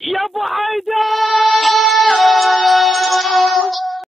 也不爱掉。